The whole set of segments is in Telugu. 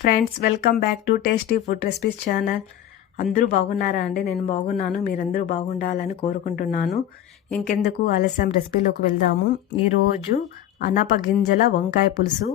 Friends welcome back to tasty food recipes channel అందరూ బాగున్నారా అండి? నేను బాగున్నాను. మీరందరూ బాగుండాలని కోరుకుంటున్నాను. ఇంకెందుకు ఆలస్యం? రెసిపీలోకి వెళ్దాము. ఈరోజు అనప గింజల వంకాయ పులుసు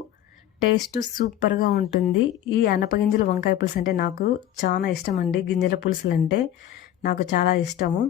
టేస్ట్ సూపర్గా ఉంటుంది. ఈ అనప గింజల వంకాయ పులుసు అంటే నాకు చాలా ఇష్టం అండి. గింజల పులుసులు అంటే నాకు చాలా ఇష్టము.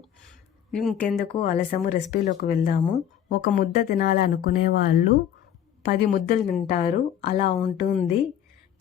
ఇంకెందుకు అలసము రెసిపీలోకి వెళ్దాము. ఒక ముద్ద తినాలనుకునే వాళ్ళు పది ముద్దలు తింటారు. అలా ఉంటుంది.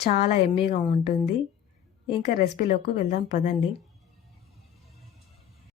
చాలా ఎమ్మీగా ఉంటుంది. ఇంకా రెసిపీలోకి వెళ్దాం పదండి.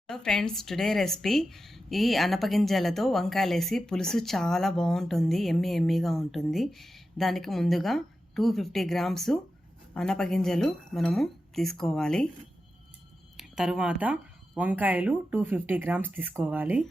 హలో ఫ్రెండ్స్ టుడే రెసిపీ ఈ అనపగింజలతో వంకాయలు వేసి పులుసు చాలా బాగుంటుంది ఎమ్మి ఎమ్మిగా ఉంటుంది. దానికి ముందుగా టూ ఫిఫ్టీ గ్రామ్స్ అనపగింజలు మనము తీసుకోవాలి. తరువాత వంకాయలు టూ ఫిఫ్టీ గ్రామ్స్ తీసుకోవాలి.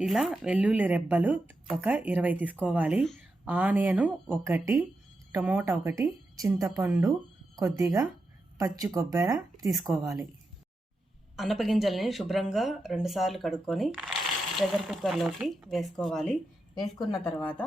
ఇలా వెల్లుల్లి రెబ్బలు ఒక ఇరవై తీసుకోవాలి. ఆనియను ఒకటి టమోటా ఒకటి చింతపండు కొద్దిగా పచ్చి కొబ్బరి తీసుకోవాలి. అనపగింజల్ని శుభ్రంగా రెండుసార్లు కడుక్కొని ప్రెషర్ కుక్కర్లోకి వేసుకోవాలి. వేసుకున్న తర్వాత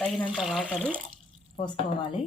తగినంత వాటరు పోసుకోవాలి.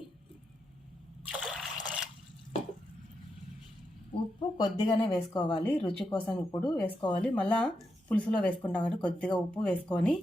ఉప్పు కొద్దిగానే వేసుకోవాలి. రుచి కోసం ఇప్పుడు వేసుకోవాలి. మళ్ళా పులుసులో వేసుకుంటాం కాబట్టి కొద్దిగా ఉప్పు వేసుకొని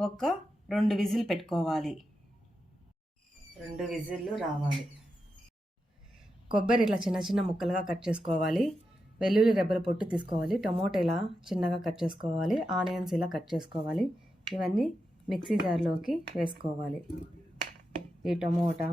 ఒక రెండు విజిల్ పెట్టుకోవాలి. రెండు విజిల్లు రావాలి. కొబ్బరి ఇట్లా చిన్న చిన్న ముక్కలుగా కట్ చేసుకోవాలి. వెల్లుల్లి రెబ్బల పొట్టు తీసుకోవాలి. టమోటా ఇలా చిన్నగా కట్ చేసుకోవాలి. ఆనియన్స్ ఇలా కట్ చేసుకోవాలి. ఇవన్నీ మిక్సీ జార్లోకి వేసుకోవాలి. ఈ టమోటా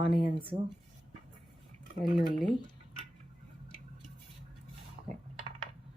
ఆనియన్స్ వెల్లుల్లి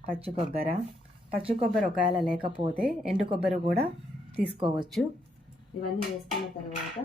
పచ్చి కొబ్బరి. పచ్చి కొబ్బరి ఒకవేళ లేకపోతే ఎండు కొబ్బరి కూడా తీసుకోవచ్చు. ఇవన్నీ వేసుకున్న తర్వాత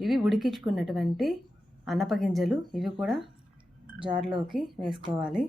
ఇవి ఉడికించుకున్నటువంటి అనపగింజలు ఇవి కూడా జార్లోకి వేసుకోవాలి.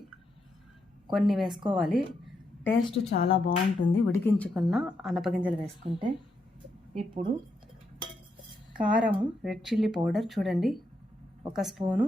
కొన్ని వేసుకోవాలి. టేస్ట్ చాలా బాగుంటుంది ఉడికించుకున్న అనపగింజలు వేసుకుంటే. ఇప్పుడు కారము రెడ్ చిల్లీ పౌడర్ చూడండి. ఒక స్పూను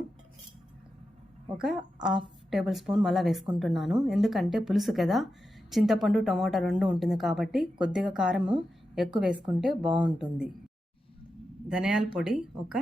ఒక హాఫ్ టేబుల్ స్పూన్ మళ్ళీ వేసుకుంటున్నాను. ఎందుకంటే పులుసు కదా. చింతపండు టమోటా రెండు ఉంటుంది కాబట్టి కొద్దిగా కారము ఎక్కువ వేసుకుంటే బాగుంటుంది. ధనియాల పొడి ఒక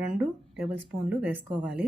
రెండు టేబుల్ స్పూన్లు వేసుకోవాలి.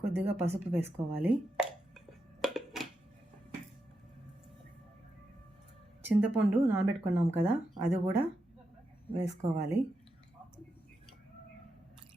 కొద్దిగా పసుపు వేసుకోవాలి. చింతపండు నానబెట్టుకున్నాం కదా అది కూడా వేసుకోవాలి.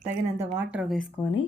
తగినంత వాటర్ వేసుకొని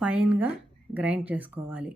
ఫైన్గా గ్రైండ్ చేసుకోవాలి.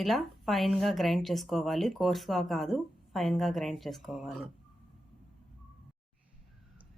ఇలా ఫైన్గా గ్రైండ్ చేసుకోవాలి. కోర్స్గా కాదు ఫైన్గా గ్రైండ్ చేసుకోవాలి.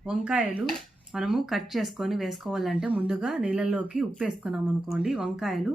వంకాయలు మనము కట్ చేసుకొని వేసుకోవాలంటే ముందుగా నీళ్ళల్లోకి ఉప్పు వేసుకున్నాం అనుకోండి. వంకాయలు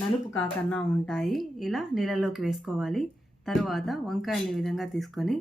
నలుపు కాకన్నా ఉంటాయి. ఇలా నీళ్ళల్లోకి వేసుకోవాలి. తర్వాత వంకాయలు ఈ విధంగా తీసుకొని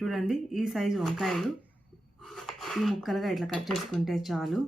చూడండి ఈ సైజు వంకాయలు. ఈ ముక్కలుగా ఇట్లా కట్ చేసుకుంటే చాలు.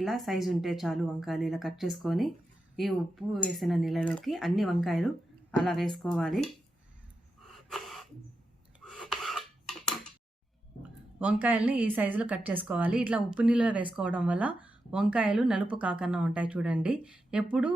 ఇలా సైజు ఉంటే చాలు వంకాయలు ఇలా కట్ చేసుకొని ఈ ఉప్పు వేసిన నీళ్ళలోకి అన్ని వంకాయలు అలా వేసుకోవాలి. వంకాయల్ని ఈ సైజులో కట్ చేసుకోవాలి. ఇట్లా ఉప్పు నీళ్ళలో వేసుకోవడం వల్ల వంకాయలు నలుపు కాకుండా ఉంటాయి చూడండి. ఎప్పుడు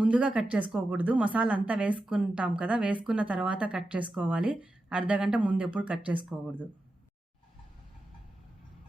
ముందుగా కట్ చేసుకోకూడదు. మసాలా అంతా వేసుకుంటాం కదా వేసుకున్న తర్వాత కట్ చేసుకోవాలి. అర్ధగంట ముందు ఎప్పుడు కట్ చేసుకోకూడదు.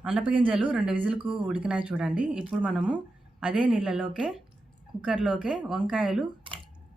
అన్నపగింజలు రెండు విజిల్కు ఉడికినాయి చూడండి. ఇప్పుడు మనము అదే నీళ్ళలోకే కుక్కర్లోకే వంకాయలు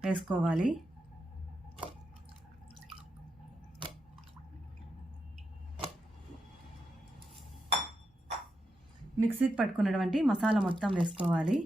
వేసుకోవాలి. మిక్సీకి పట్టుకున్నటువంటి మసాలా మొత్తం వేసుకోవాలి.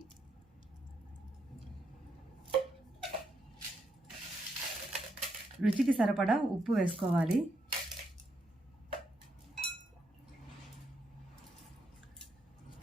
రుచికి సరిపడా ఉప్పు వేసుకోవాలి.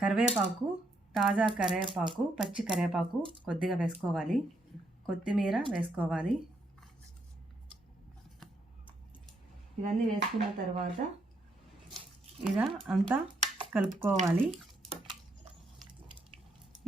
కరివేపాకు తాజా కరివేపాకు పచ్చి కరివేపాకు కొద్దిగా వేసుకోవాలి. కొత్తిమీర వేసుకోవాలి. ఇవన్నీ వేసుకున్న తర్వాత ఇలా అంతా కలుపుకోవాలి.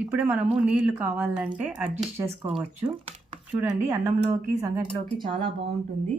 ఇప్పుడే మనము నీళ్ళు కావాలంటే అడ్జస్ట్ చేసుకోవచ్చు. చూడండి అన్నంలోకి సంగటిలోకి చాలా బాగుంటుంది.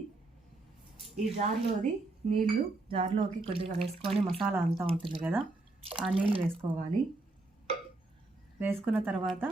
ఈ జార్లోది నీళ్ళు జార్లోకి కొద్దిగా వేసుకొని మసాలా అంతా ఉంటుంది కదా ఆ నీళ్ళు వేసుకోవాలి. వేసుకున్న తర్వాత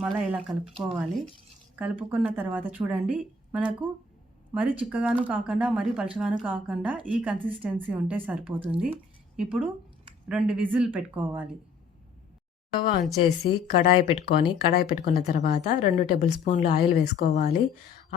మళ్ళీ ఇలా కలుపుకోవాలి. కలుపుకున్న తర్వాత చూడండి మనకు మరి చిక్కగాను కాకుండా మరి పలుచగాను కాకుండా ఈ కన్సిస్టెన్సీ ఉంటే సరిపోతుంది. ఇప్పుడు రెండు విజిల్ పెట్టుకోవాలి. స్టవ్ ఆన్ చేసి కడాయి పెట్టుకొని కడాయి పెట్టుకున్న తర్వాత రెండు టేబుల్ స్పూన్లు ఆయిల్ వేసుకోవాలి.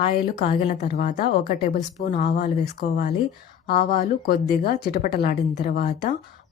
ఆయిల్ కాగిన తర్వాత ఒక టేబుల్ స్పూన్ ఆవాలు వేసుకోవాలి. ఆవాలు కొద్దిగా చిటపటలాడిన తర్వాత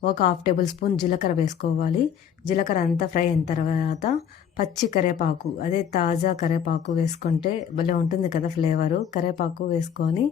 ఒక హాఫ్ టేబుల్ స్పూన్ జీలకర్ర వేసుకోవాలి. జీలకర్ర అంతా ఫ్రై అయిన తర్వాత పచ్చి కరివేపాకు అదే తాజా కరివేపాకు వేసుకుంటే భలే ఉంటుంది కదా ఫ్లేవరు. కరివేపాకు వేసుకొని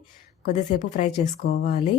కొద్దిసేపు ఫ్రై చేసుకోవాలి.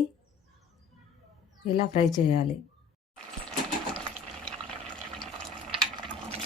ఇలా ఫ్రై చేయాలి.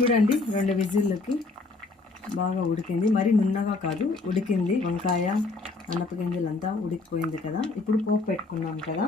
చూడండి రెండు విజిల్లకి బాగా ఉడికింది. మరి నున్నగా కాదు ఉడికింది. వంకాయ అన్నపగింజలంతా ఉడికిపోయింది కదా. ఇప్పుడు పోపు పెట్టుకున్నాం కదా.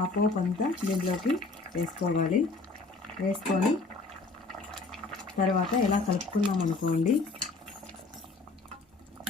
ఆ పోపు అంతా దీంట్లోకి వేసుకోవాలి. వేసుకొని తర్వాత ఇలా కలుపుకున్నాం అనుకోండి.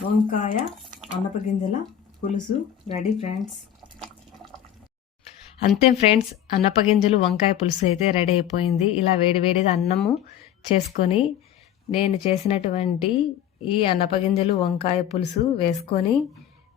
వంకాయ అన్నపగింజల పులుసు రెడీ ఫ్రెండ్స్. అంతే ఫ్రెండ్స్ అన్నపగింజలు వంకాయ పులుసు అయితే రెడీ అయిపోయింది. ఇలా వేడివేడిగా అన్నము చేసుకొని నేను చేసినటువంటి ఈ అన్నపగింజలు వంకాయ పులుసు వేసుకొని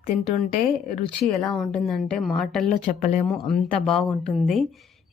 తింటుంటే రుచి ఎలా ఉంటుందంటే మాటల్లో చెప్పలేము అంత బాగుంటుంది.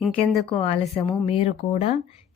ఇంకెందుకు ఆలస్యము? మీరు కూడా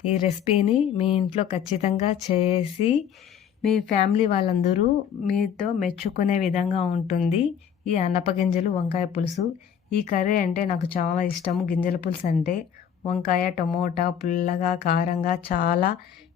ఈ రెసిపీని మీ ఇంట్లో ఖచ్చితంగా చేసి మీ ఫ్యామిలీ వాళ్ళందరూ మీతో మెచ్చుకునే విధంగా ఉంటుంది ఈ అన్నపగింజలు వంకాయ పులుసు. ఈ కర్రీ అంటే నాకు చాలా ఇష్టము. గింజల పులుసు అంటే వంకాయ టమోటా పుల్లగా కారంగా చాలా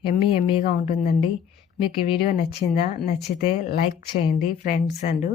ఎమ్మీ ఎమ్మీగా ఉంటుందండి. మీకు ఈ వీడియో నచ్చిందా? నచ్చితే లైక్ చేయండి ఫ్రెండ్స్ అండ్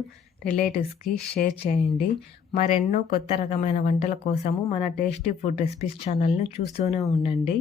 రిలేటివ్స్కి షేర్ చేయండి. మరెన్నో కొత్త రకమైన వంటల కోసము మన టేస్టీ ఫుడ్ రెసిపీస్ ఛానల్ను చూస్తూనే ఉండండి.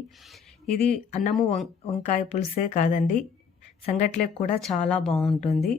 ఇది అన్నము వం వంకాయ పులుసే కాదండి. సంగట్లకు కూడా చాలా బాగుంటుంది.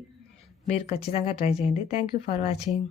మీరు ఖచ్చితంగా ట్రై చేయండి. Thank you for watching.